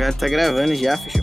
Agora tá gravando já, fechou.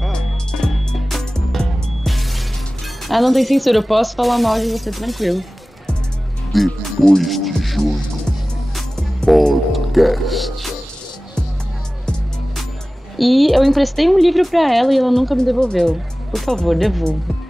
Ah, não tem censura, eu posso falar mal de você tranquilo. Depois de junho. Podcast. E eu emprestei um livro pra ela e ela nunca me devolveu. Por favor, devolva.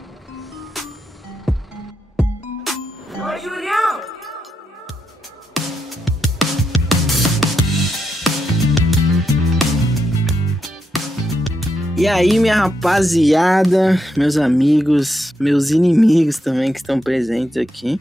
E aí, minha rapaziada, meus amigos, meus inimigos também que estão presentes aqui,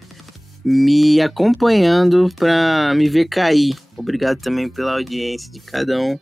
me acompanhando pra me ver cair. Obrigado também pela audiência de cada um.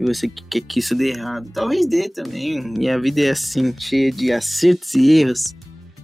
E você que quer que isso dê errado, talvez dê também. E a vida é assim, cheia de acertos e erros.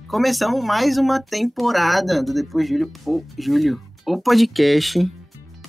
Começamos mais uma temporada do Depois de Julho, o, Julho, o podcast.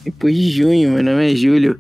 Depois de junho, meu nome é Júlio.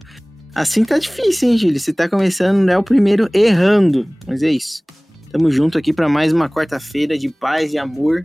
Assim tá difícil, hein, Júlio? Você tá começando, não é o primeiro errando. Mas é isso. Tamo junto aqui para mais uma quarta-feira de paz, de amor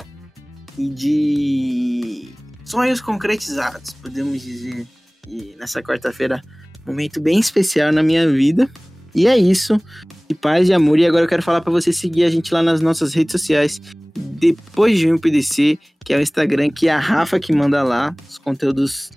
e de sonhos concretizados, podemos dizer. E nessa quarta-feira, momento bem especial na minha vida. E é isso. De paz, de amor. E agora eu quero falar para você seguir a gente lá nas nossas redes sociais. Depois de junho PDC, que é o Instagram, que é a Rafa que manda lá os conteúdos.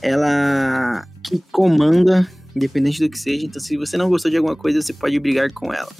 Ela que comanda independente do que seja. Então, se você não gostou de alguma coisa, você pode brigar com ela.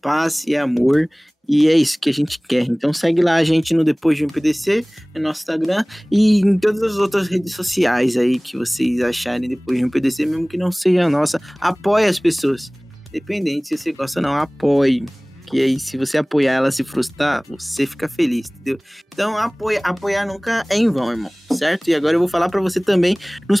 Paz e amor. E é isso que a gente quer. Então segue lá a gente no Depois de um PDC, no nosso Instagram e em todas as outras redes sociais aí que vocês acharem depois de um PDC, mesmo que não seja a nossa. Apoie as pessoas. Independente se você gosta ou não, apoie. Que aí, se você apoiar ela se frustrar, você fica feliz, entendeu? Então, apoia, apoiar nunca é em vão, irmão, certo? E agora eu vou falar para você também nos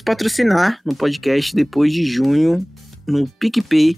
patrocinar no podcast depois de junho, no PicPay.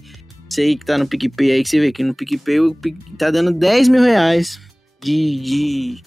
Sei que tá no PicPay aí, que você vê que no PicPay tá dando 10 mil reais de, de...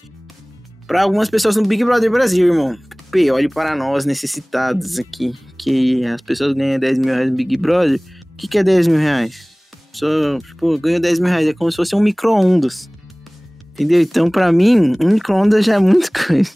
para algumas pessoas no Big Brother Brasil, irmão. PicPay, olhe para nós necessitados aqui, que as pessoas ganham 10 mil reais no Big Brother. O que, que é 10 mil reais? Só, tipo, ganho 10 mil reais. É como se fosse um micro-ondas. Entendeu? Então, pra mim, um micro-ondas já é muita coisa.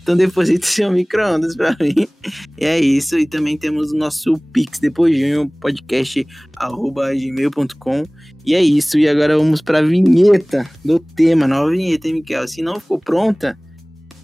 Então, deposita seu micro-ondas pra mim. E é isso. E também temos o nosso Pix depois de um podcast arroba gmail.com. E é isso. E agora vamos pra vinheta do tema. Nova vinheta, hein, Miquel? Se não ficou pronta,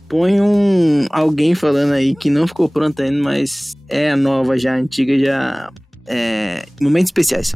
põe um alguém falando aí que não ficou pronta ainda, mas é a nova já, a antiga já. É, momentos especiais.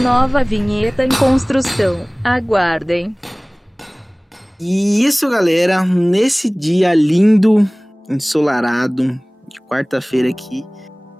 Nova vinheta em construção. Aguardem. E isso, galera, nesse dia lindo, ensolarado, de quarta-feira aqui,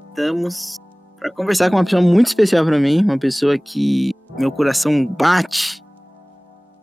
estamos para conversar com uma pessoa muito especial para mim, uma pessoa que meu coração bate,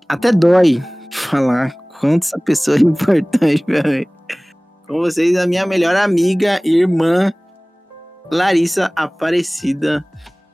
até dói falar quanto essa pessoa é importante para mim. Com vocês, a minha melhor amiga, irmã, Larissa Aparecida.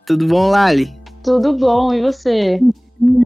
Tudo bom, Lali? Tudo bom, e você?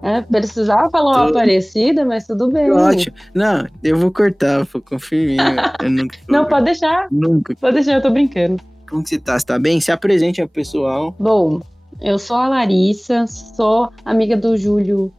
É, precisava falar uma Tudo. parecida, mas tudo bem. Ótimo. Não, eu vou cortar, vou conferir. Eu nunca, Não, pode deixar. nunca. Pode deixar, eu tô brincando. Como que você tá? Você tá bem? Se apresente ao pessoal. Bom, eu sou a Larissa, sou amiga do Júlio,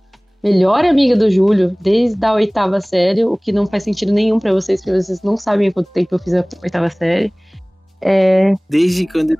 melhor amiga do Júlio, desde a oitava série, o que não faz sentido nenhum pra vocês, porque vocês não sabem quanto tempo eu fiz a oitava série. É, Desde quando eu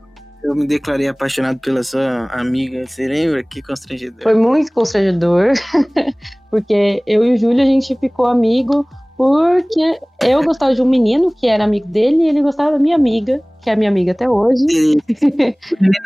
me declarei apaixonado pela sua amiga, você lembra? Que constrangedor. foi muito constrangedor, porque eu e o Júlio a gente ficou amigo porque eu gostava de um menino que era amigo dele e ele gostava da minha amiga, que é minha amiga até hoje. Ele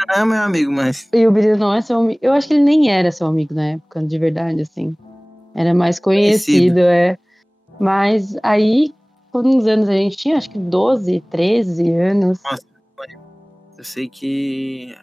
não é meu amigo, mas. E o menino não é seu amigo. Eu acho que ele nem era seu amigo na época, de verdade, assim. Era mais conhecido, Conhecido. é. Mas aí, uns anos a gente tinha, acho que 12, 13 anos. Eu sei que.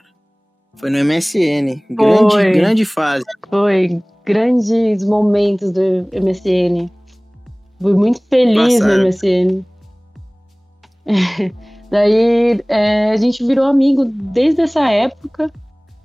Foi no MSN. Grande, Foi. grande fase. Foi grandes momentos do MSN. Fui muito feliz Passaram. no MSN. Daí é, a gente virou amigo desde essa época.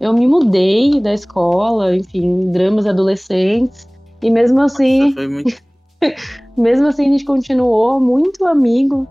Eu me mudei da escola, enfim, dramas adolescentes. E mesmo assim, Foi muito. mesmo assim a gente continuou muito amigo,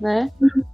né?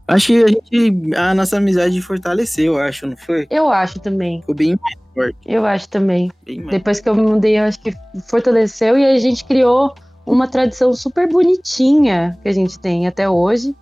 Acho que a gente. A nossa amizade fortaleceu, eu acho, não foi? Eu acho também. Ficou bem mais forte. Eu acho também. Depois que eu me mudei, eu acho que fortaleceu e a gente criou uma tradição super bonitinha que a gente tem até hoje,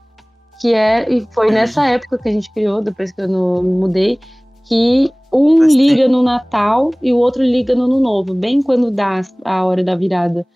Que é, e foi nessa época que a gente criou, depois que eu não mudei, que um liga no Natal e o outro liga no Ano Novo, bem quando dá a hora da virada.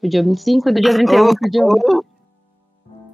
Pro dia 25 e do dia 31 Ou, pro dia 1.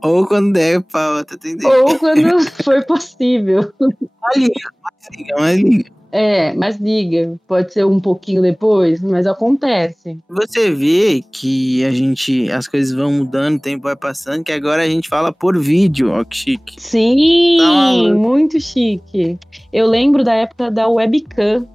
Ou, quando der pau, tá entendendo? Ou quando for possível. Mas liga, mas liga, mas liga. É, mas liga, pode ser um pouquinho depois, mas acontece. Você vê que a gente, as coisas vão mudando, o tempo vai passando, que agora a gente fala por vídeo, ó que chique. Sim, Tá muito chique. Eu lembro da época da webcam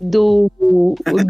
do,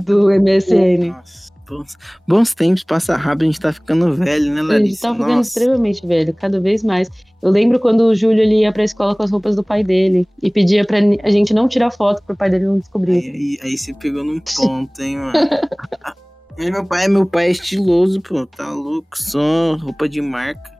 do MSN. Nossa, bons, bons tempos, passa rápido, a gente tá ficando velho, né, A gente Larissa? tá ficando Nossa. extremamente velho, cada vez mais. Eu lembro quando o Júlio ele ia pra escola com as roupas do pai dele e pedia pra a gente não tirar foto pro pai dele não descobrir. Aí, aí, aí você pegou num ponto, hein, mano. Aí meu pai, meu pai é estiloso, pô, tá louco, só roupa de marca.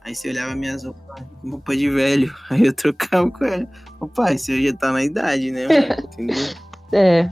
Aí você olhava minhas roupas, roupa de velho, aí eu trocava com ele. Ô pai, você já tá na idade, né, mano? Entendeu? É,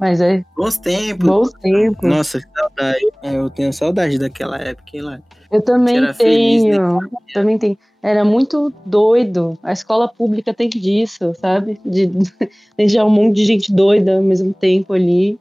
mas é Bons tempos. bons tempos. Nossa, que saudade. É, eu tenho saudade daquela época, hein, lá. Eu também Era feliz, né? tenho. Também tenho. Era muito doido. A escola pública tem disso, sabe? De deixar um monte de gente doida ao mesmo tempo ali,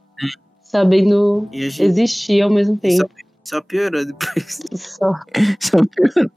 sabendo E a gente existir ao mesmo tempo. só piorou depois. Só. Só piorou.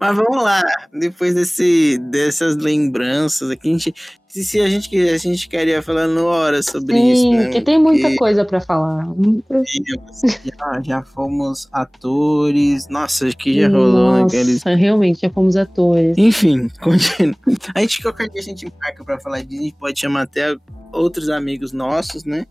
Mas vamos lá, depois desse, dessas lembranças aqui, a gente, se, se a gente a gente queria falar no hora sobre isso, Sim, né? porque tem muita Porque coisa pra falar. Muita- já, já fomos atores, nossa, que já rolou Nossa, naqueles. realmente, já fomos atores. Enfim, continua. A gente qualquer dia a gente marca pra falar disso, a gente pode chamar até outros amigos nossos, né?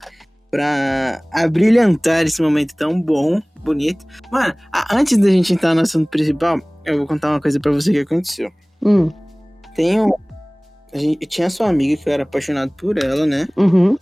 Pra abrilhantar esse momento tão bom, bonito. Mano, antes da gente entrar no assunto principal, eu vou contar uma coisa pra você que aconteceu. Hum, um. A gente, eu tinha sua amiga que eu era apaixonado por ela, né? uhum.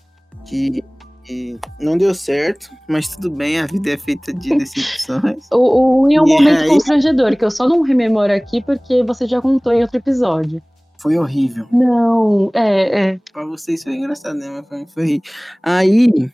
Que, que não deu certo, mas tudo bem, a vida é feita de decepções. O, o é um E momento aí? constrangedor, que eu só não rememoro aqui porque você já contou em outro episódio. Foi horrível. Não, é, é. Pra vocês foi engraçado, né? Mas pra mim foi horrível. Aí,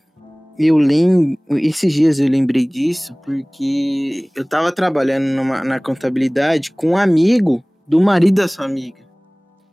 eu lembro. Esses dias eu lembrei disso porque eu tava trabalhando numa- na contabilidade com um amigo do marido da sua amiga.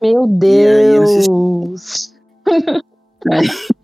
Meu aí, eu Deus.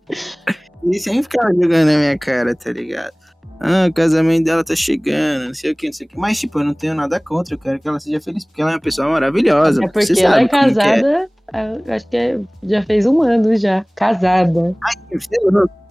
E sempre ficava jogando na minha cara, tá ligado? Ah, o casamento dela tá chegando, não sei o que, não sei o que. Mas, tipo, eu não tenho nada contra, eu quero que ela seja feliz, porque ela é uma pessoa maravilhosa. É porque você ela sabe é casada, eu acho que é- já fez um ano já. Casada.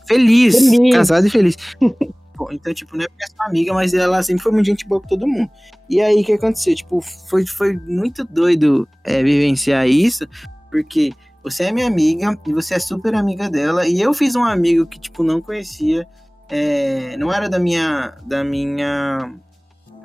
Feliz, Feliz. casado e feliz. Então, tipo, não é porque é sua amiga, mas ela sempre foi muito gente boa com todo mundo. E aí, o que aconteceu? Tipo, foi, foi muito doido é, vivenciar isso, porque você é minha amiga e você é super amiga dela, e eu fiz um amigo que, tipo, não conhecia, é, não era da minha, da minha,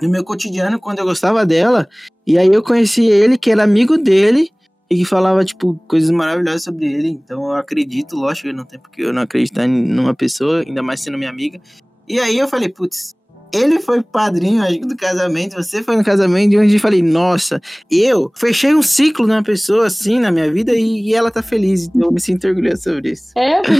do meu cotidiano quando eu gostava dela, e aí eu conheci ele, que era amigo dele, e que falava, tipo, coisas maravilhosas sobre ele. Então eu acredito, lógico, não tem porque eu não acreditar numa pessoa, ainda mais sendo minha amiga. E aí eu falei, putz, ele foi padrinho, acho do casamento, você foi no casamento, e onde eu falei, nossa, eu fechei um ciclo numa pessoa assim na minha vida e, e ela tá feliz. Então eu me sinto orgulhoso sobre isso. É, eu fui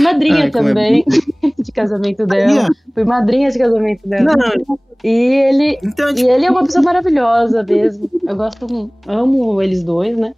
madrinha Ai, é também de casamento dela. Fui madrinha de casamento dela. Não, E ele, então, e tipo, ele é uma pessoa maravilhosa mesmo. Eu gosto, amo eles dois, né?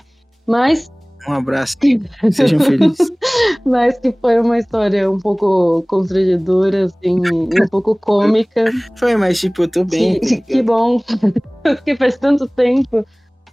Mas, um abraço, sejam felizes. mas que foi uma história um pouco constrangedora, assim, um pouco cômica. Foi, mas tipo, eu tô bem. Que, que bom. Porque faz tanto tempo.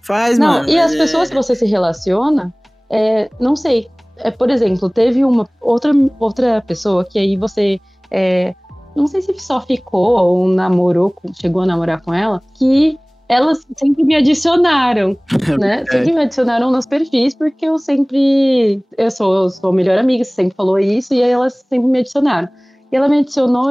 Faz, Não, mano. e as é- pessoas que você se relaciona, é, não sei. É, por exemplo, teve uma outra, outra pessoa que aí você. é, não sei se só ficou ou namorou, chegou a namorar com ela, que elas sempre me adicionaram, né? Sempre me adicionaram nos perfis, porque eu sempre. Eu sou, eu sou a melhor amiga, você sempre falou isso, e aí elas sempre me adicionaram. E ela me adicionou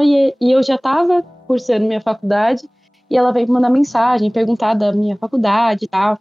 e, e eu já estava cursando minha faculdade, e ela veio me mandar mensagem, perguntar da minha faculdade e tal.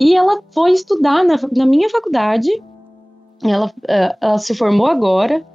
E ela foi estudar na, na minha faculdade. Ela, eh, ela se formou agora,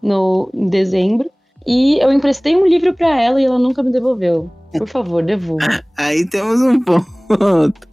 no, em dezembro. E eu emprestei um livro para ela e ela nunca me devolveu. Por favor, devolva. Aí temos um ponto.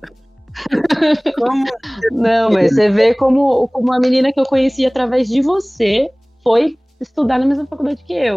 Como Não, mas você vê como, como a menina que eu conheci através de você foi estudar na mesma faculdade que eu.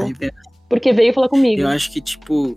Porque veio falar comigo. Eu acho que, tipo,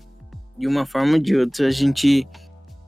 de uma forma ou de outra, a gente.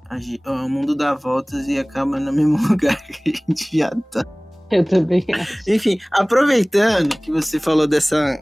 a ge- o mundo dá voltas e acaba no mesmo lugar que a gente já tá. Eu também acho. Enfim, aproveitando que você falou dessa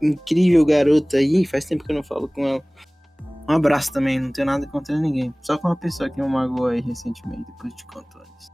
incrível garota aí, faz tempo que eu não falo com ela. Um abraço também, não tenho nada contra ninguém. Só com uma pessoa que me magoou aí recentemente, depois te conto antes.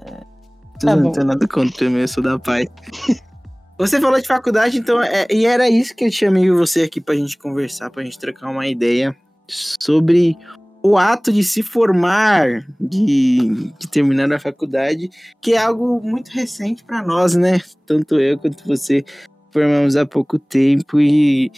É, Tá não tenho nada contra eu sou da paz. Você falou de faculdade, então, é, e era isso que eu chamei você aqui pra gente conversar, pra gente trocar uma ideia sobre o ato de se formar, de, de terminar a faculdade, que é algo muito recente pra nós, né? Tanto eu quanto você formamos há pouco tempo e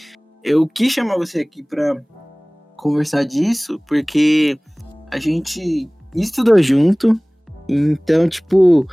eu quis chamar você aqui pra conversar disso, porque a gente estudou junto, então, tipo,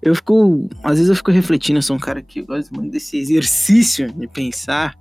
eu fico. Às vezes eu fico refletindo, eu sou um cara que gosta muito desse exercício de pensar.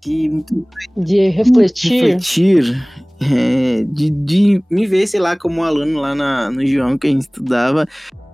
Que muito De refletir. refletir, é, de, de me ver, sei lá, como um aluno lá na, no João que a gente estudava,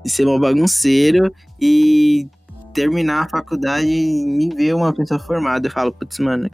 de ser uma bagunceiro e terminar a faculdade e me ver uma pessoa formada. Eu falo, putz, mano,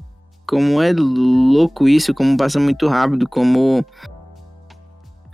como é louco isso, como passa muito rápido, como.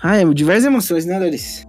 Ah, é diversas emoções, né, Larissa?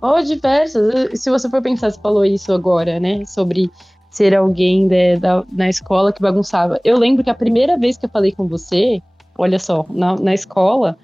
Ou diversas. Se você for pensar, você falou isso agora, né? Sobre ser alguém de- da, na escola que bagunçava. Eu lembro que a primeira vez que eu falei com você, olha só, na, na escola,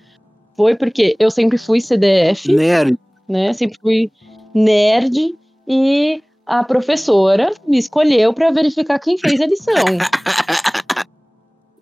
foi porque eu sempre fui CDF, Nerd. né? Sempre fui nerd e a professora me escolheu para verificar quem fez a lição.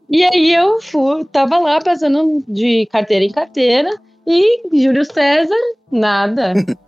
e aí eu fui, tava lá passando de carteira em carteira e Júlio César, nada.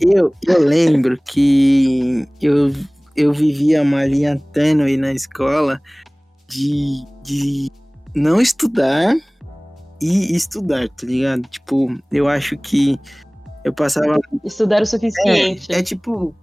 Eu, eu lembro que eu, eu vivia uma linha tênue na escola de, de não estudar e estudar, tá ligado? Tipo, eu acho que eu passava. Estudar o suficiente. É, é tipo,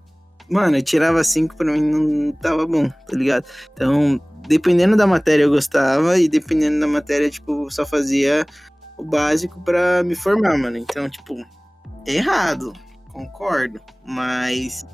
mano, eu tirava cinco pra mim não tava bom, tá ligado? Então, dependendo da matéria eu gostava e dependendo da matéria, tipo, eu só fazia o básico pra me formar, mano. Então, tipo, é errado, concordo, mas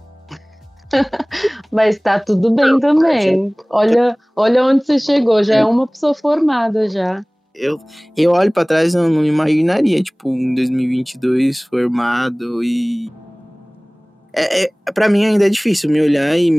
Mas tá tudo bem também. Olha, olha onde você chegou, já é uma pessoa formada já. eu, eu olho pra trás e não, não imaginaria, tipo, em 2022 formado e. É, é, pra mim ainda é difícil me olhar e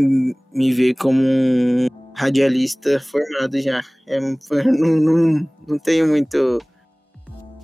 me ver como um radialista formado já. É, não, não, não tenho muito.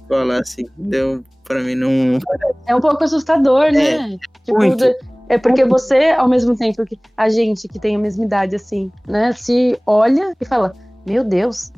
Falar assim, deu pra mim não. É um pouco assustador, né? Tipo, muito. de- é porque você, ao mesmo tempo que a gente que tem a mesma idade, assim, né, se olha e fala: Meu Deus,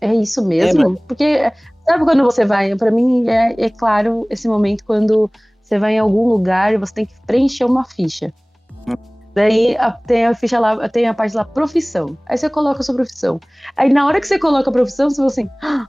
é isso mesmo? porque sabe quando você vai? Pra mim é, é claro esse momento quando você vai em algum lugar e você tem que preencher uma ficha. Daí a- tem a ficha lá, tem a parte lá, profissão. Aí você coloca a sua profissão. Aí na hora que você coloca a profissão, você fala assim: "Ah,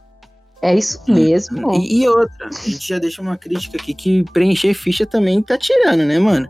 é isso mesmo? E, e outra, a gente já deixa uma crítica aqui que preencher ficha também tá tirando, né, mano?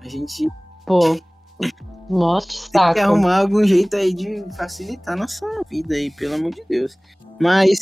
A gente Pô, mostra tem que saco. arrumar algum jeito aí de facilitar a nossa vida aí, pelo amor de Deus. Mas,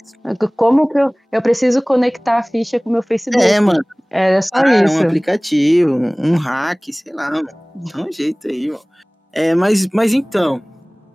Como que eu, eu preciso conectar a ficha com o meu Facebook? é, mano, Era só ah, isso. um aplicativo, um hack, sei lá, mano. Dá um jeito aí, mano. É, mas, mas então,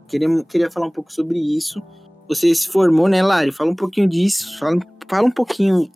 queria, queria falar um pouco sobre isso. Você se formou, né, Lari? Fala um pouquinho disso. Fala, fala um pouquinho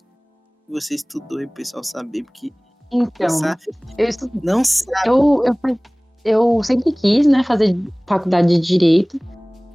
que você estudou e o pessoal saber, porque Então, sabe, eu, estu- não sabe. eu, eu, eu sempre quis né, fazer faculdade de Direito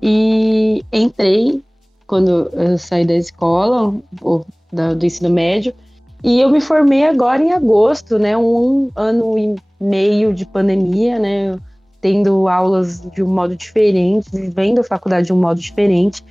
e entrei quando eu saí da escola, ou do ensino médio, e eu me formei agora em agosto, né? Um ano e meio de pandemia, né? Tendo aulas de um modo diferente, vivendo a faculdade de um modo diferente,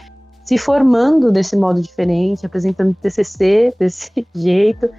se formando desse modo diferente, apresentando TCC desse jeito,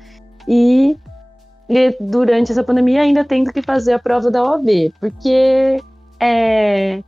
e, e durante essa pandemia ainda tendo que fazer a prova da OAB, porque é,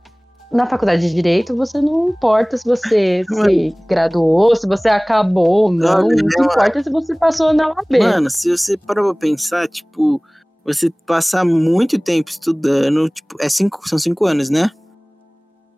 na faculdade de Direito você não importa se você se graduou, se você acabou ou não, Olha, o que eu- importa é se você passou na OAB. Mano, se você parar pra pensar, tipo, você passar muito tempo estudando, tipo, é cinco, são cinco anos, né?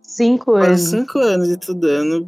Cinco anos. cinco anos estudando,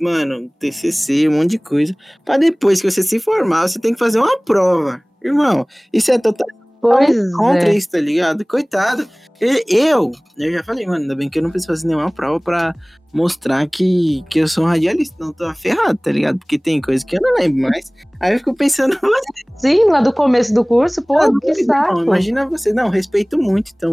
mano, TCC, um monte de coisa. Pra depois que você se formar, você tem que fazer uma prova. Irmão, isso é total. Pois contra é. isso, tá ligado? Coitado. Eu, eu já falei, mano, ainda bem que eu não preciso fazer nenhuma prova pra mostrar que, que eu sou um radialista. Não tô ferrado, tá ligado? Porque tem coisa que eu não lembro mais. Aí eu fico pensando, Sim, lá do começo do curso, pô, que não, saco. imagina você. Não, respeito muito, então,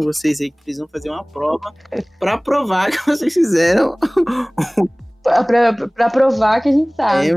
vocês aí que precisam fazer uma prova pra provar que vocês fizeram. Pra provar que a gente sabe. É.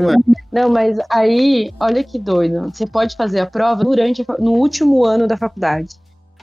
Não, mas aí, olha que doido. Você pode fazer a prova durante a no último ano da faculdade.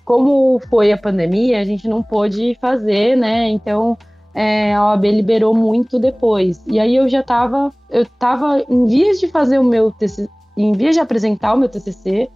Como foi a pandemia, a gente não pôde fazer, né? Então é, a OAB liberou muito depois. E aí eu já tava, eu tava em vias de fazer o meu TCC, em vias de apresentar o meu TCC,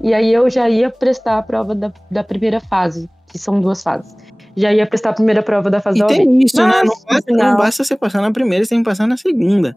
e aí eu já ia prestar a prova da, da primeira fase, que são duas fases. Já ia prestar a primeira prova da fase E tem isso, né? Não Mas, basta, não basta você passar na primeira, você tem que passar na segunda.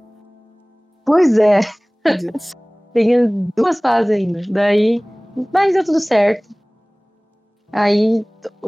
Pois é. Tem duas fases ainda. Daí, mas deu tudo certo. Aí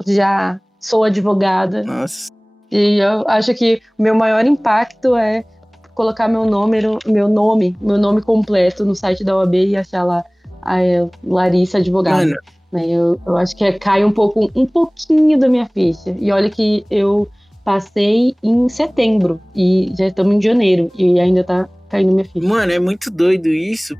já sou advogada Nossa. e eu acho que o meu maior impacto é colocar meu número, meu nome, meu nome completo no site da OAB e achar lá a eh, Larissa advogada. Mano, né? Eu, eu acho que é- cai um pouco, um pouquinho da minha ficha. E olha que eu passei em setembro e já estamos em janeiro e ainda tá caindo minha ficha. Mano, é muito doido isso,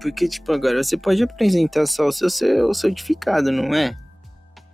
porque, tipo, agora você pode apresentar só o seu, seu certificado, não é?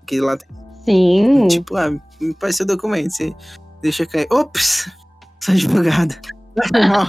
Porque lá tem, Sim. tipo, ah, me faz seu documento, você deixa cair. Ops! Sou advogada. Não,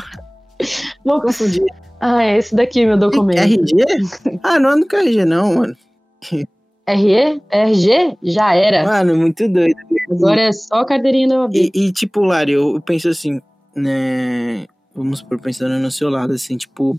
Vou- confundi. Ah, é esse daqui, meu documento. RG? Ah, não ando com RG, não, mano. RE? RG? Já era. Mano, muito doido. Agora é só a carteirinha da OAB. E, e, tipo, Lari, eu, penso assim, né? Vamos por pensando no seu lado, assim, tipo,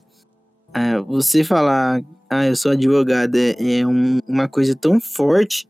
ah, você falar, ah, eu sou advogada, é, é um- uma coisa tão forte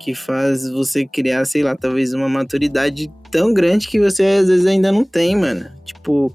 que faz você criar, sei lá, talvez uma maturidade tão grande que você às vezes ainda não tem, mano. Tipo,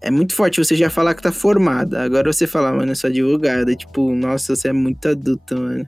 é muito forte você já falar que tá formada. Agora você falar, mano, eu sou advogada. Tipo, nossa, você é muito adulta, mano.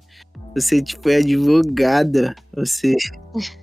Você, tipo, é advogada. Você.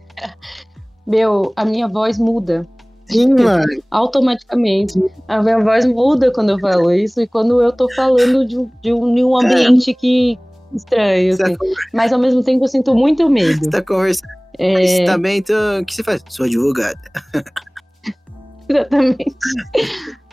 Meu, a minha voz muda Sim, mano. automaticamente. A minha voz muda quando eu falo isso e quando eu tô falando de, um- de um, de um ambiente que estranho, Você assim. Mas ao mesmo tempo eu sinto muito medo. Você tá conversando. É, Você tá bem, então o que você faz? Sou advogada. Exatamente.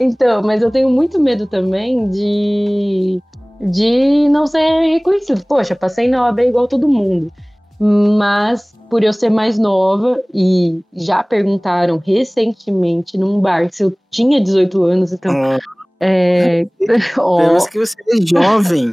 Então, mas eu tenho muito medo também de, de não ser reconhecido. Poxa, passei na OAB igual todo mundo. Mas por eu ser mais nova e já perguntaram recentemente num bar se eu tinha 18 anos, então. Ó, É, Vemos que você é jovem.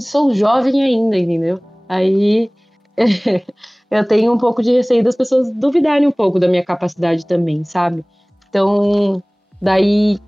sou jovem ainda, entendeu? Aí eu tenho um pouco de receio das pessoas duvidarem um pouco da minha capacidade também, sabe? Então, daí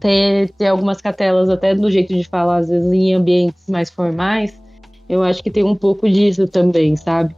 ter, ter algumas catelas até do jeito de falar, às vezes em ambientes mais formais, eu acho que tem um pouco disso também, sabe?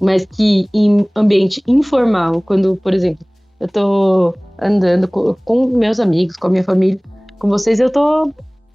Mas que em ambiente informal, quando, por exemplo, eu tô andando com, com meus amigos, com a minha família, com vocês, eu tô.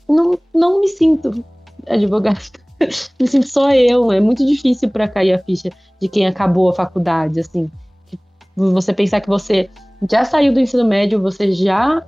Não, não me sinto advogada. me sinto só eu. É muito difícil para cair a ficha de quem acabou a faculdade, assim. Você pensar que você já saiu do ensino médio, você já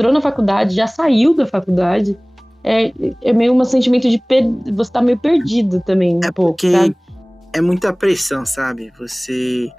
entrou na faculdade, já saiu da faculdade. É, é meio um sentimento de per... você tá meio perdido também, um É pouco, porque sabe? é muita pressão, sabe? Você.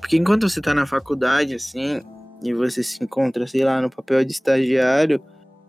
Porque enquanto você tá na faculdade, assim, e você se encontra, sei lá, no papel de estagiário,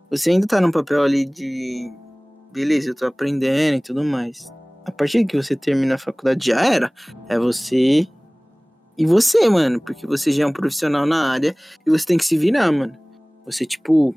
você ainda tá no papel ali de. Beleza, eu tô aprendendo e tudo mais. A partir que você termina a faculdade, já era. É você e você, mano. Porque você já é um profissional na área e você tem que se virar, mano. Você, tipo,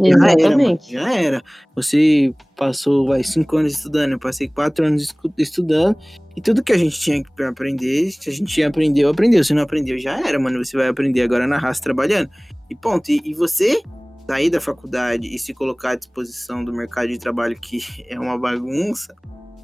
já era, mano, Exatamente. já era. Você passou, vai, cinco anos estudando, eu passei quatro anos estudando, e tudo que a gente tinha que aprender, se a gente aprendeu, aprendeu. Se não aprendeu, já era, mano. Você vai aprender agora na raça trabalhando. E ponto. E, e você sair da faculdade e se colocar à disposição do mercado de trabalho, que é uma bagunça,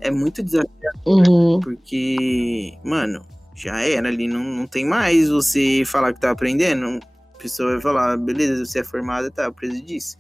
é muito desafiador. Uhum. Porque, mano, já era ali, não, não tem mais você falar que tá aprendendo. Pessoa vai falar, beleza, você é formada, tá, eu preciso disso.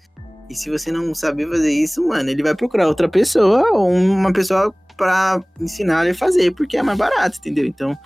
E se você não saber fazer isso, mano, ele vai procurar outra pessoa ou uma pessoa pra ensinar ele a fazer, porque é mais barato, entendeu? Então,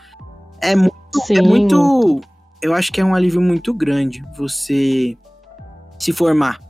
é, mu- Sim. é muito. Eu acho que é um alívio muito grande você se formar.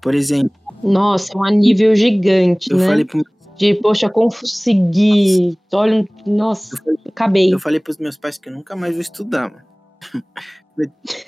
Por exemplo, Nossa, é um nível gigante, eu né? falei pro De, poxa, consegui. Olha, nossa, acabei. Eu falei pros meus pais que eu nunca mais vou estudar, mano.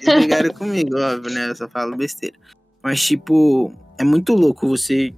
Brigaram comigo, óbvio, né? Eu só falo besteira. Mas, tipo, é muito louco você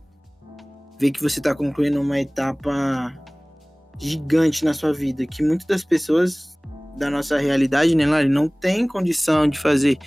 ver que você tá concluindo uma etapa gigante na sua vida, que muitas das pessoas da nossa realidade, né, Lari, não tem condição de fazer,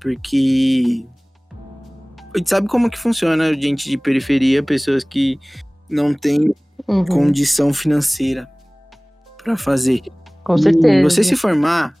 porque a gente sabe como que funciona gente de periferia, pessoas que não têm Uhum, condição financeira para fazer. com E certeza. Você se formar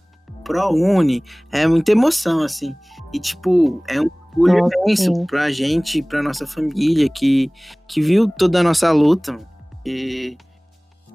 ProUni é muita emoção, assim. E, tipo, é um orgulho Nossa, imenso sim. pra gente, pra nossa família, que, que viu toda a nossa luta. E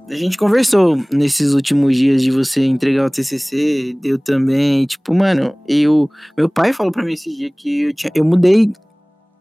a gente conversou nesses últimos dias de você entregar o TCC, deu também. Tipo, mano, eu... Meu pai falou pra mim esse dia que eu, tinha, eu mudei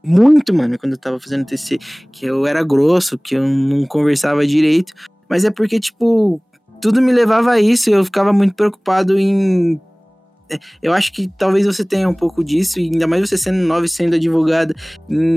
muito, mano, quando eu tava fazendo TCC. Que eu era grosso, que eu não conversava direito. Mas é porque, tipo, tudo me levava a isso. Eu ficava muito preocupado em. é, Eu acho que talvez você tenha um pouco disso, e ainda mais você sendo nova e sendo advogada,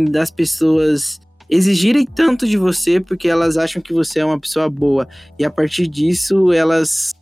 das pessoas exigirem tanto de você porque elas acham que você é uma pessoa boa. E a partir disso, elas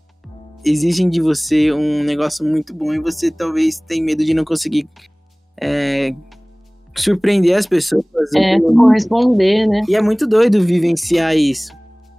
exigem de você um negócio muito bom e você talvez tem medo de não conseguir é, surpreender as pessoas. É, corresponder, né? E é muito doido vivenciar isso.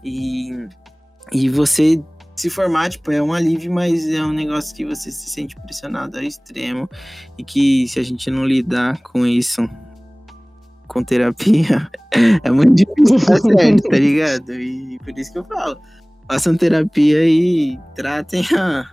E, e você se formar, tipo, é um alívio, mas é um negócio que você se sente pressionado ao extremo. E que se a gente não lidar com isso com terapia, é muito difícil dar certo, tá ligado? E por isso que eu falo. Façam terapia e tratem a,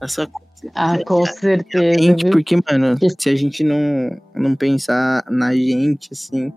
a sua Ah, com certeza. gente, porque, mano, se a gente não, não pensar na gente, assim,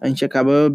a gente acaba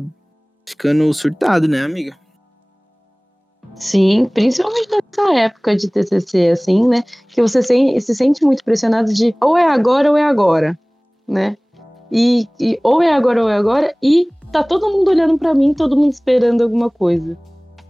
ficando surtado, né, amiga? Sim, principalmente nessa época de TCC, assim, né? Que você se, se sente muito pressionado de ou é agora ou é agora, né? E, e ou é agora ou é agora e tá todo mundo olhando pra mim, todo mundo esperando alguma coisa,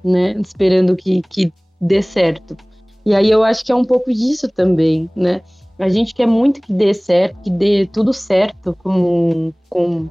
né? Esperando que, que dê certo. E aí eu acho que é um pouco disso também, né? A gente quer muito que dê certo, que dê tudo certo com, com,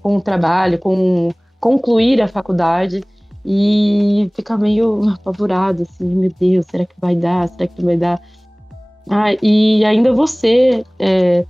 com o trabalho, com concluir a faculdade e fica meio apavorado, assim, meu Deus, será que vai dar? Será que não vai dar? Ah, e ainda você, é,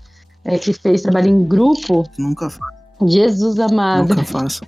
é, que fez trabalho em grupo, Nunca faço, Jesus amado. nunca faço.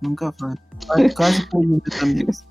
nunca faço. Quase, quase por muitos amigos.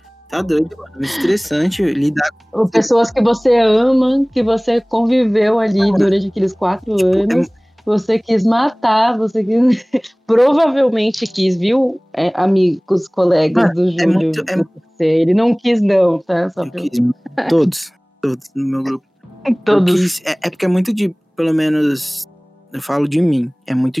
Tá doido, mano. É estressante lidar Ou Pessoas que você ama, que você conviveu ali durante aqueles quatro Tipo, anos. Você quis matar, você quis... provavelmente quis, viu, é, amigos, colegas Mano, do Júlio? muito- é do TCC. Ele não quis, não, tá? Só Eu quis, todos, todos no meu grupo. Todos. quis- é, é porque é muito de, pelo menos, eu falo de mim. É muito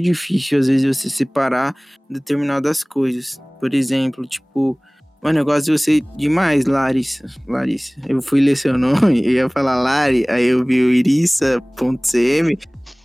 difícil, às vezes, você separar determinadas coisas. Por exemplo, tipo, mano, eu gosto de você demais, Larissa. Larissa. Eu fui ler seu nome, eu ia falar Lari, aí eu vi o irissa.cm,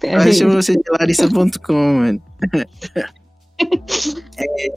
eu chamo você de larissa.com, mano.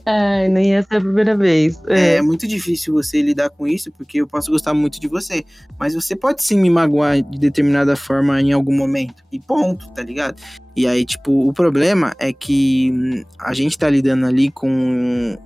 Ai, nem essa é a primeira vez. É, É. muito difícil você lidar com isso, porque eu posso gostar muito de você. Mas você pode sim me magoar de determinada forma em algum momento. E ponto, tá ligado? E aí, tipo, o problema é que hum, a gente tá lidando ali com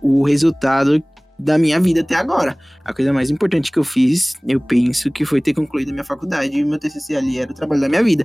o resultado da minha vida até agora. A coisa mais importante que eu fiz, eu penso que foi ter concluído a minha faculdade e meu TCC ali era o trabalho da minha vida.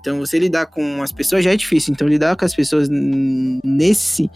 Então, você lidar com as pessoas já é difícil. Então, lidar com as pessoas nesse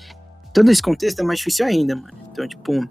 todo esse contexto é mais difícil ainda, mano. Então, tipo,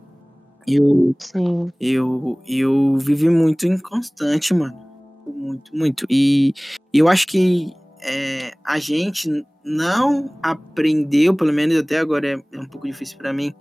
eu, Sim. eu, eu vivi muito inconstante, mano. Muito, muito. E eu acho que é, a gente não aprendeu, pelo menos até agora é, é um pouco difícil pra mim,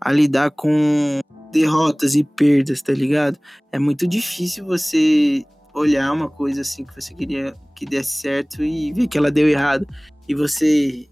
a lidar com derrotas e perdas, tá ligado? É muito difícil você olhar uma coisa assim que você queria que desse certo e ver que ela deu errado. E você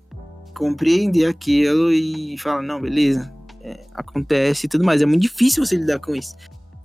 compreender aquilo e falar, não, beleza, é, acontece e tudo mais. É muito difícil você lidar com isso.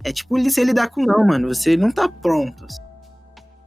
É tipo você lidar com não, mano. Você não tá pronto. assim.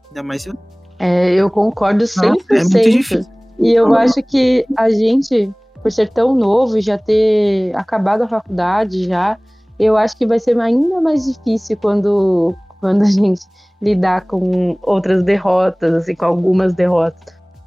Ainda mais se eu... É, eu concordo 100%. é muito difícil. E eu Não. acho que a gente, por ser tão novo e já ter acabado a faculdade já, eu acho que vai ser ainda mais difícil quando, quando a gente lidar com outras derrotas, assim, com algumas derrotas.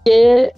Porque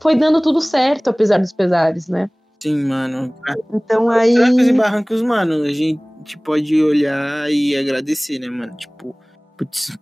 foi dando tudo certo, apesar dos pesares, né? Sim, mano. Então aí. Trancos e barrancos, mano, a gente pode olhar e agradecer, né, mano? Tipo, putz,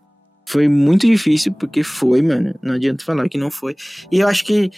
foi muito difícil, porque foi, mano. Não adianta falar que não foi. E eu acho que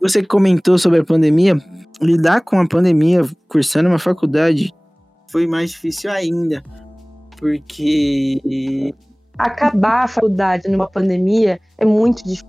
você comentou sobre a pandemia, lidar com a pandemia cursando uma faculdade foi mais difícil ainda. Porque. Acabar a faculdade numa pandemia é muito difícil.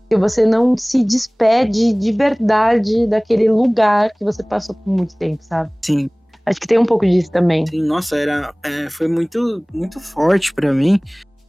Porque você não se despede de verdade daquele lugar que você passou por muito tempo, sabe? Sim, Acho que tem um pouco disso também. Sim, nossa, era, é, foi muito, muito forte pra mim,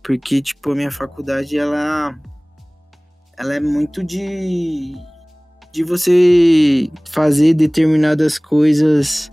porque, tipo, a minha faculdade, ela, ela é muito de, de você fazer determinadas coisas,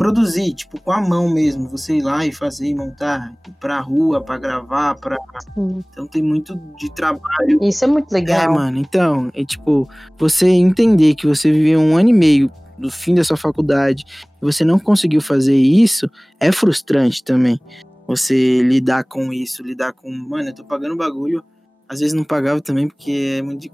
produzir, tipo, com a mão mesmo, você ir lá e fazer e montar, ir pra rua, pra gravar, pra... Sim. Então tem muito de trabalho Isso é muito é, legal. mano, então, é tipo, você entender que você viveu um ano e meio do fim da sua faculdade e você não conseguiu fazer isso, é frustrante também. Você lidar com isso, lidar com, mano, eu tô pagando bagulho, às vezes não pagava também porque é muito,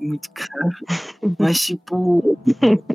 muito caro, mas tipo,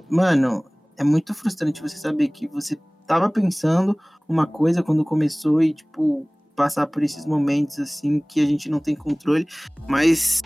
mano, é muito frustrante você saber que você tava pensando uma coisa quando começou e, tipo, passar por esses momentos assim que a gente não tem controle, mas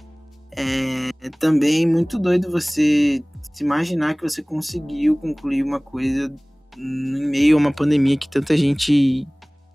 é também muito doido você se imaginar que você conseguiu concluir uma coisa em meio a uma pandemia que tanta gente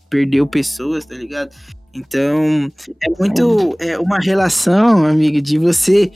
perdeu pessoas, tá ligado? Então, é muito. É uma relação, amiga, de você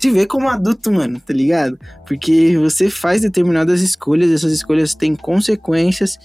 se ver como adulto, mano, tá ligado? Porque você faz determinadas escolhas, essas escolhas têm consequências.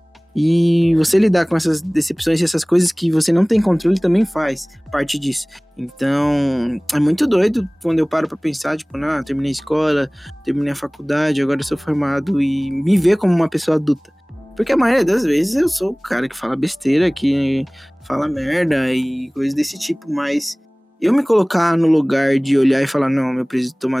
E você lidar com essas decepções e essas coisas que você não tem controle também faz parte disso. Então, é muito doido quando eu paro pra pensar, tipo, não, terminei a escola, terminei a faculdade, agora sou formado e me ver como uma pessoa adulta. Porque a maioria das vezes eu sou o cara que fala besteira, que fala merda e coisas desse tipo, mas eu me colocar no lugar de olhar e falar, não, eu preciso tomar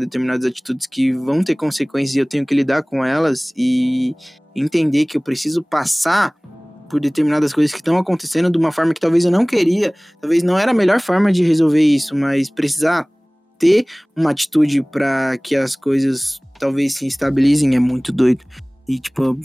determinadas atitudes que vão ter consequências e eu tenho que lidar com elas e entender que eu preciso passar por determinadas coisas que estão acontecendo de uma forma que talvez eu não queria, talvez não era a melhor forma de resolver isso, mas precisar ter uma atitude para que as coisas talvez se estabilizem é muito doido. E tipo,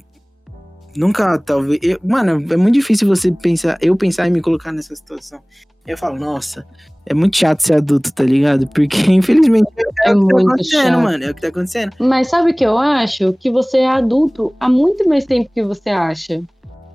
nunca talvez, eu- mano, é muito difícil você pensar, eu pensar em me colocar nessa situação. Eu falo, nossa, é muito chato ser adulto, tá ligado? Porque infelizmente é, É o que tá muito acontecendo, chato. mano, é o que tá acontecendo. Mas sabe o que eu acho? Que você é adulto há muito mais tempo que você acha.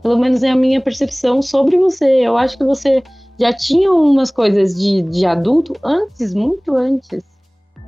Pelo menos é a minha percepção sobre você. Eu acho que você já tinha umas coisas de, de adulto antes, muito antes.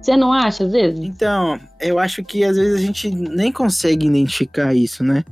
Você não acha, às vezes? Então, eu acho que às vezes a gente nem consegue identificar isso, né?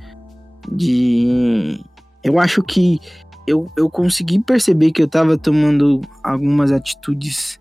De. Eu acho que eu, eu consegui perceber que eu tava tomando algumas atitudes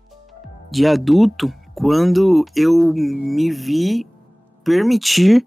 de adulto quando eu me vi permitir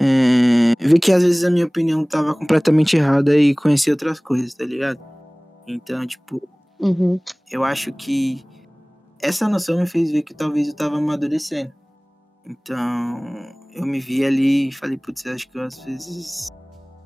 é, ver que às vezes a minha opinião tava completamente errada e conhecer outras coisas, tá ligado? Então, tipo, Uhum. eu acho que essa noção me fez ver que talvez eu tava amadurecendo. Então, eu me vi ali e falei, putz, acho que eu, às vezes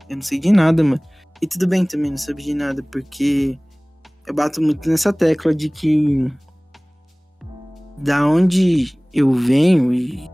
eu não sei de nada, mano. E tudo bem também não saber de nada, porque eu bato muito nessa tecla de que da onde eu venho e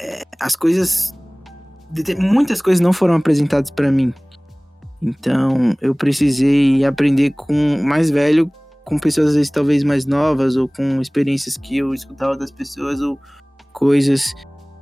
é, as coisas muitas coisas não foram apresentadas pra mim. Então, eu precisei aprender com mais velho, com pessoas às vezes talvez mais novas ou com experiências que eu escutava das pessoas ou coisas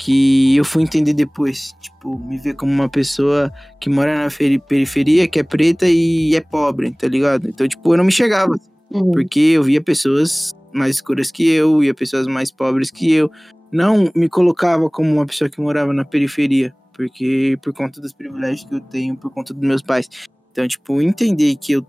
que eu fui entender depois, tipo, me ver como uma pessoa que mora na feri- periferia, que é preta e é pobre, tá ligado? Então, tipo, eu não me chegava Uhum. porque eu via pessoas mais escuras que eu, via pessoas mais pobres que eu. Não me colocava como uma pessoa que morava na periferia, porque por conta dos privilégios que eu tenho, por conta dos meus pais. Então, tipo, entender que eu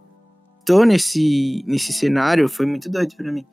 tô nesse, nesse cenário foi muito doido pra mim.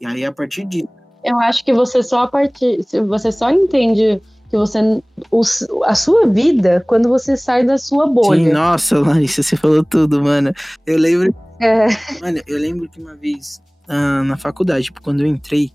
E aí, a partir disso, Eu acho que você só a partir, você só entende que você o- a sua vida quando você sai da sua sim, bolha. nossa, Larissa, você falou tudo, mano. Eu lembro É, Mano, eu lembro que uma vez ah, na faculdade, tipo, quando eu entrei,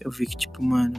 eu vi que, tipo, mano,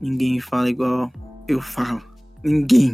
ninguém fala igual eu falo. Ninguém.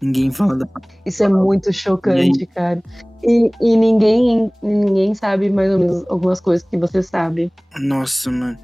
Ninguém fala da. isso é muito chocante, cara. E, e ninguém ninguém sabe mais ou menos algumas coisas que você sabe, Nossa, mano.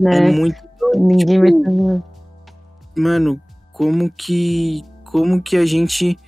É né? muito. Ninguém vai tipo, Mano, como que como que a gente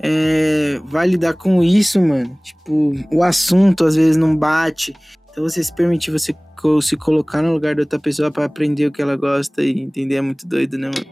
é, vai lidar com isso, mano. Tipo, o assunto às vezes não bate. Então você se permitir você se colocar no lugar da outra pessoa pra aprender o que ela gosta e entender é muito doido, né, mano?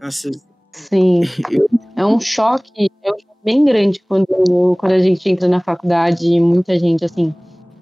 Nossa, Sim. É um choque, é um choque bem grande quando, quando a gente entra na faculdade e muita gente, assim,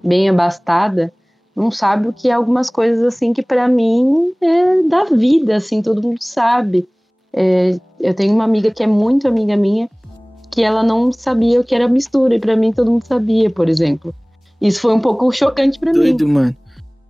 bem abastada, não sabe o que é algumas coisas, assim, que pra mim é da vida, assim, todo mundo sabe. É, eu tenho uma amiga que é muito amiga minha, que ela não sabia o que era mistura, e pra mim todo mundo sabia, por exemplo. Isso foi um pouco chocante pra mim. doido, mano.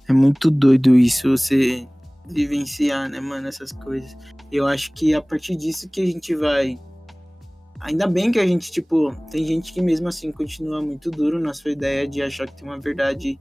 É muito doido isso, você vivenciar, né, mano, essas coisas. Eu acho que a partir disso que a gente vai. Ainda bem que a gente, tipo, tem gente que mesmo assim continua muito duro na sua ideia de achar que tem uma verdade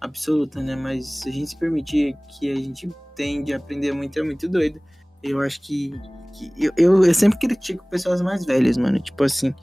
absoluta, né? Mas se a gente se permitir que a gente tem de aprender muito, é muito doido. Eu acho que. que eu, eu, eu sempre critico pessoas mais velhas, mano. Tipo assim,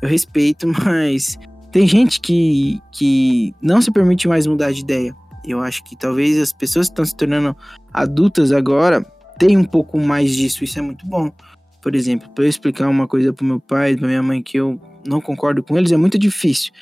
eu respeito, mas tem gente que, que não se permite mais mudar de ideia. Eu acho que talvez as pessoas que estão se tornando adultas agora tenham um pouco mais disso. Isso é muito bom. Por exemplo, para eu explicar uma coisa pro meu pai, pra minha mãe que eu não concordo com eles, é muito difícil.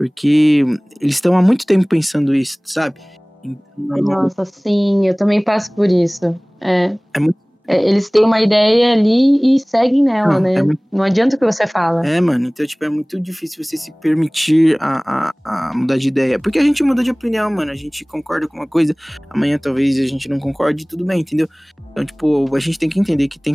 Porque eles estão há muito tempo pensando isso, sabe? Então, Nossa, sim, eu também passo por isso. É. É muito- É, eles têm uma ideia ali e seguem nela, né? é muito- Não adianta o que você fala. É, mano, então, tipo, é muito difícil você se permitir a, a, a mudar de ideia. Porque a gente muda de opinião, mano. A gente concorda com uma coisa, amanhã talvez a gente não concorde e tudo bem, entendeu? Então, tipo, a gente tem que entender que tem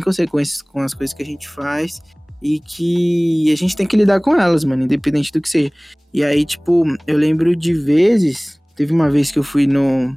consequências com as coisas que a gente faz e que a gente tem que lidar com elas, mano, independente do que seja. E aí, tipo, eu lembro de vezes. Teve uma vez que eu fui no,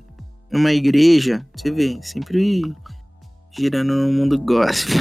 numa igreja, você vê, sempre girando no mundo gospel.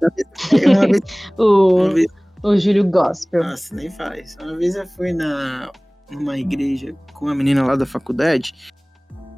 uma vez, O, uma vez o Júlio Gospel. nossa, nem faz. Uma vez eu fui na numa igreja com uma menina lá da faculdade.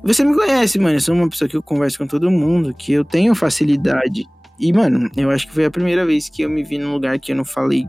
Você me conhece, mano. Eu sou uma pessoa que eu converso com todo mundo, que eu tenho facilidade. E, mano, eu acho que foi a primeira vez que eu me vi num lugar que eu não falei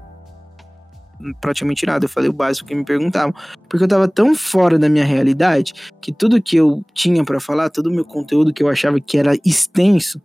praticamente nada. Eu falei o básico que me perguntavam. Porque eu tava tão fora da minha realidade que tudo que eu tinha pra falar, todo o meu conteúdo que eu achava que era extenso,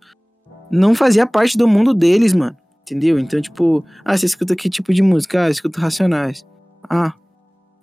não fazia parte do mundo deles, mano. Entendeu? Então, tipo, ah, você escuta que tipo de música? Ah, eu escuto Racionais. Ah,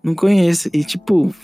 não conheço. E, tipo,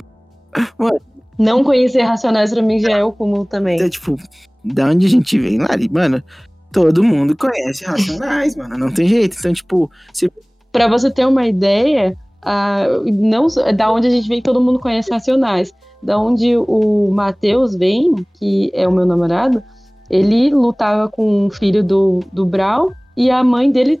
Não conhecer Racionais pra mim já é o comum também. então, tipo, da onde a gente vem lá, mano, todo mundo conhece Racionais, mano, não tem jeito. Então, tipo, você Pra você ter uma ideia, ah, não da onde a gente vem, todo mundo conhece Racionais. Da onde o Matheus vem, que é o meu namorado, ele lutava com o filho do, do Brau e a mãe dele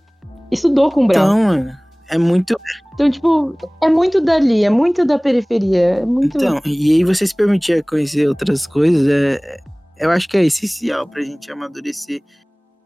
estudou com o Brau. Então, mano, é muito. Então, tipo, é muito dali, é muito da periferia, é muito. Então, e aí você se permitir conhecer outras coisas, é, é- eu acho que é essencial pra gente amadurecer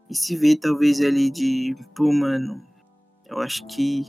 e se ver, talvez, ali de, pô, mano, eu acho que,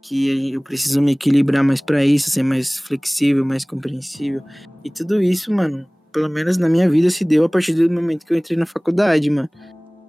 que eu preciso me equilibrar mais pra isso, ser mais flexível, mais compreensível. E tudo isso, mano, pelo menos na minha vida se deu a partir do momento que eu entrei na faculdade, mano.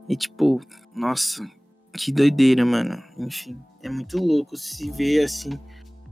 E tipo, nossa, que doideira, mano. Enfim, é muito louco se ver assim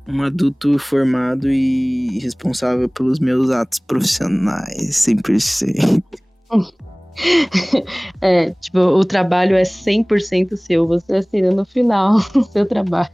um adulto formado e responsável pelos meus atos profissionais, 100%. É, tipo, o trabalho é 100% seu, você assina no final o seu trabalho.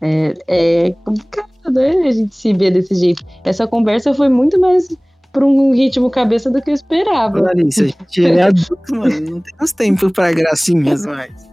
É, é complicado, né? A gente se ver desse jeito. Essa conversa foi muito mais para um ritmo cabeça do que eu esperava. Larissa, a gente é adulto, mano. Não temos tempo pra gracinhas mais.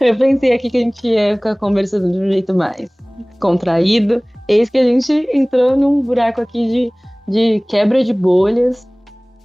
Eu pensei aqui que a gente ia ficar conversando de um jeito mais contraído. Eis que a gente entrou num buraco aqui de, de quebra de bolhas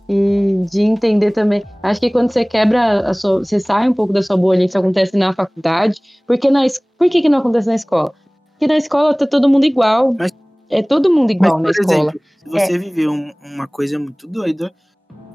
e de entender também. Acho que quando você quebra a sua. Você sai um pouco da sua bolha, isso acontece na faculdade. Porque na, por que, que não acontece na escola? Porque na escola tá todo mundo igual. Mas- é todo mundo igual na Mas, por escola. exemplo, se você viveu um- uma coisa muito doida,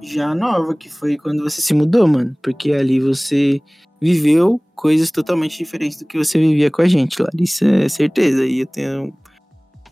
já nova, que foi quando você se mudou, mano. Porque ali você viveu coisas totalmente diferentes do que você vivia com a gente, Larissa. É certeza. E eu tenho.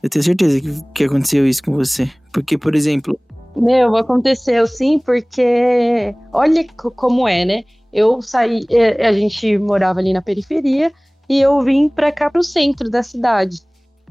Eu tenho certeza que, que aconteceu isso com você. Porque, por exemplo, Meu, aconteceu sim, porque olha co- como é, né? Eu saí, é, a gente morava ali na periferia e eu vim pra cá pro centro da cidade.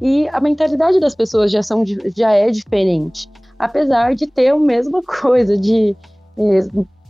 E a mentalidade das pessoas já, são, já é diferente. Apesar de ter a mesma coisa, de é,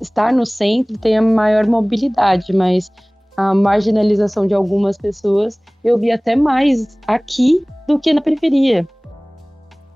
estar no centro tem a maior mobilidade, mas a marginalização de algumas pessoas eu vi até mais aqui do que na periferia.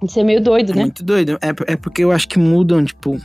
Isso é meio doido, né? muito doido. É, é porque eu acho que mudam, tipo,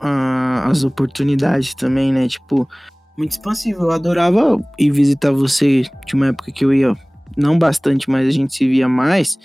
a- as oportunidades também, né? Tipo, muito expansivo. Eu adorava ir visitar você de uma época que eu ia, não bastante, mas a gente se via mais.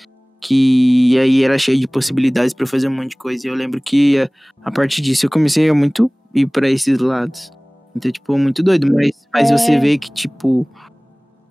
Que aí era cheio de possibilidades pra eu fazer um monte de coisa. E eu lembro que a, a partir disso eu comecei a muito ir pra esses lados. Então, tipo, muito doido. Mas, mas É. você vê que, tipo.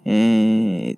é,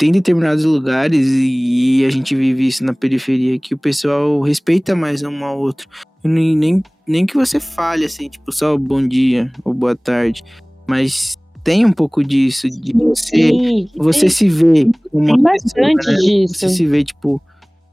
tem determinados lugares e a gente vive isso na periferia que o pessoal respeita mais um ao outro. Nem, nem, nem que você fale assim, tipo, só bom dia ou boa tarde. Mas tem um pouco disso, de você, Sim, você tem, se vê uma tem bastante pessoa, né? disso. Você se vê, tipo,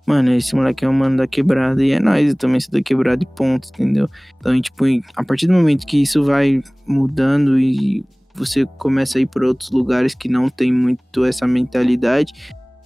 mano, esse moleque é um mano da quebrada e é nóis, eu também sou da quebrada e ponto, entendeu? Então, tipo, a partir do momento que isso vai mudando e você começa a ir para outros lugares que não tem muito essa mentalidade,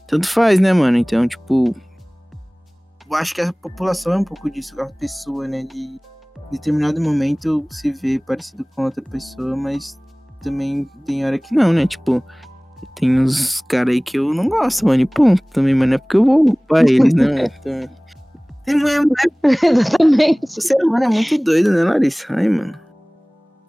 tanto faz, né, mano? Então, tipo, eu acho que a população é um pouco disso, a pessoa, né, de em determinado momento se vê parecido com outra pessoa, mas também tem hora que não, né? Tipo, tem uns caras aí que eu não gosto, mano, e ponto também, mas não é porque eu vou pra eles, né, mano? Então, tem mulher, Exatamente. o ser humano é muito doido, né, Larissa? Ai, mano.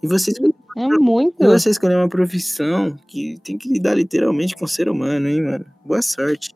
E você, escolheu- É muito. e você uma profissão que tem que lidar literalmente com o ser humano, hein, mano? Boa sorte.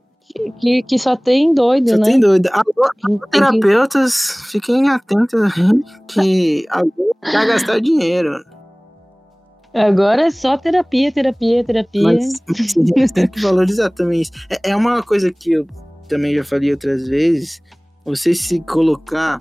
Que, que só tem doido, Só né? tem doido. Alô, Tem que- terapeutas, fiquem atentos aí, que alguém vai gastar dinheiro. Agora é só terapia, terapia, terapia. Mas, mas tem que valorizar também isso. É, é uma coisa que eu também já falei outras vezes. Você se colocar.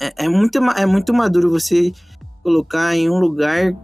É, é, muito, é muito maduro você colocar em um lugar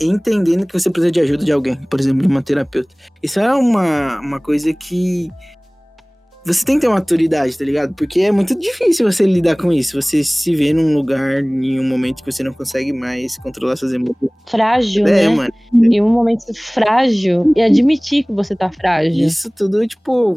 entendendo que você precisa de ajuda de alguém, por exemplo, de uma terapeuta. Isso é uma, uma coisa que você tem que ter uma maturidade, tá ligado? Porque é muito difícil você lidar com isso. Você se vê num lugar, em um momento que você não consegue mais controlar suas emoções. Frágil, É, né? mano. Em um momento frágil. E admitir que você tá frágil. Isso tudo, tipo,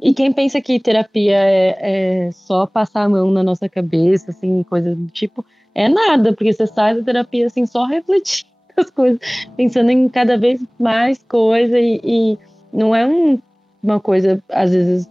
E quem pensa que terapia é, é só passar a mão na nossa cabeça, assim, coisa do tipo, é nada, porque você sai da terapia, assim, só refletindo as coisas, pensando em cada vez mais coisa e, e não é um- uma coisa, às vezes,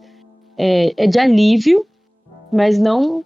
é, é de alívio, mas não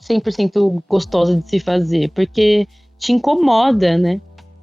100% gostosa de se fazer, porque te incomoda, né?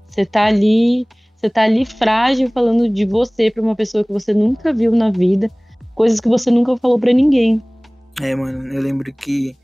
Você tá ali, você tá ali frágil falando de você para uma pessoa que você nunca viu na vida coisas que você nunca falou pra ninguém. É, mano, eu lembro que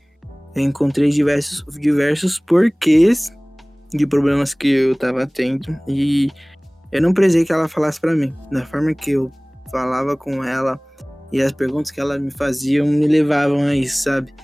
eu encontrei diversos, diversos porquês de problemas que eu tava tendo e eu não precisei que ela falasse pra mim. Da forma que eu falava com ela e as perguntas que ela me faziam me levavam a isso, sabe?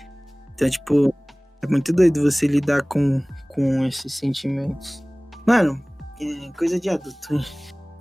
Então, tipo, é muito doido você lidar com, com esses sentimentos. Mano, é coisa de adulto, hein?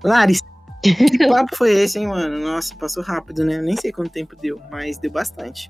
Larissa, que papo foi esse, hein, mano? Nossa, passou rápido, né? Eu nem sei quanto tempo deu, mas deu bastante.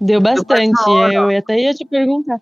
Deu bastante. uma hora. Eu até ia te perguntar.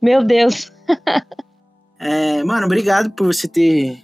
Meu Deus. É, mano, obrigado por você ter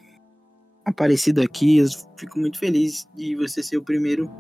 aparecido aqui. Eu fico muito feliz de você ser o primeiro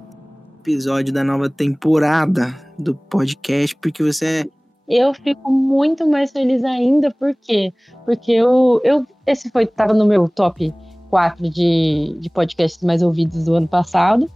episódio da nova temporada do podcast, porque você é. Eu fico muito mais feliz ainda, por quê? Porque eu, eu esse foi tava no meu top 4 de, de podcasts mais ouvidos do ano passado.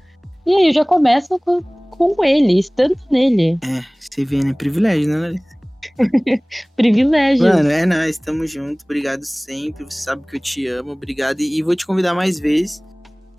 E aí eu já começo com, com ele, estando nele. É, você vê, né? Privilégio, né, Larissa? Privilégio. Mano, é nóis, tamo junto. Obrigado sempre. Você sabe que eu te amo. Obrigado. E, e vou te convidar mais vezes.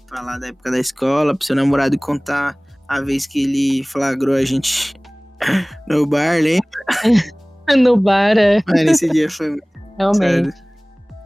Falar da época da escola, pro seu namorado contar a vez que ele flagrou a gente no bar, lembra? No bar, é, Mano, esse dia foi realmente.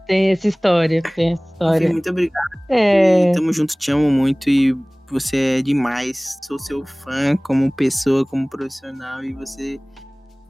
Tem essa história, tem essa Enfim, história. muito obrigado. É, E tamo junto, te amo muito e você é demais. Sou seu fã como pessoa, como profissional e você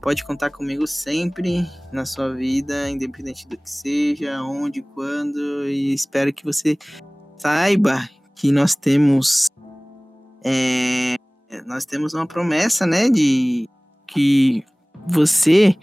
pode contar comigo sempre na sua vida, independente do que seja, onde, quando. E espero que você saiba que nós temos é, nós temos uma promessa, né, de que você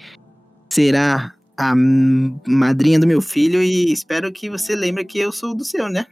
será a madrinha do meu filho e espero que você lembre que eu sou do seu, né?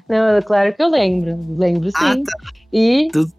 Não, claro que eu lembro. Lembro sim. Ah, tá. E Tu-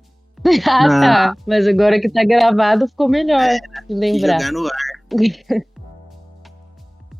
ah, Não. tá. Mas agora que tá gravado ficou melhor de E lembrar. jogar no ar.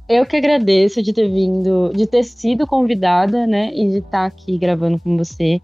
Eu que agradeço de ter vindo, de ter sido convidada, né? E de estar aqui gravando com você.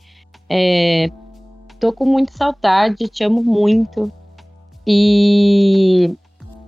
É, tô com muita saudade, te amo muito. E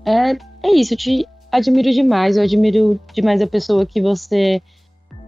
é, é isso, eu te admiro demais. Eu admiro demais a pessoa que você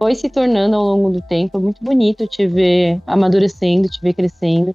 foi se tornando ao longo do tempo. É muito bonito te ver amadurecendo, te ver crescendo.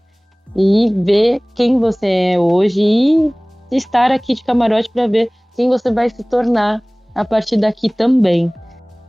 E ver quem você é hoje e estar aqui de camarote para ver quem você vai se tornar a partir daqui também.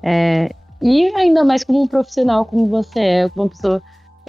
É, e ainda mais como um profissional como você é, como uma pessoa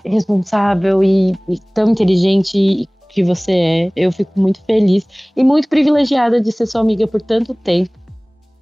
responsável e, e tão inteligente que você é. Eu fico muito feliz e muito privilegiada de ser sua amiga por tanto tempo.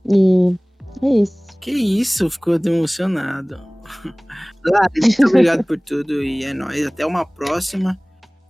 E é isso. Que isso, ficou emocionado. Lari, muito obrigado por tudo e é nóis. Até uma próxima.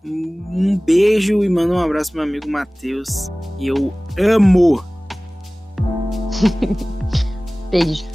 Um beijo e manda um abraço pro meu amigo Matheus. E eu amo! Beijo.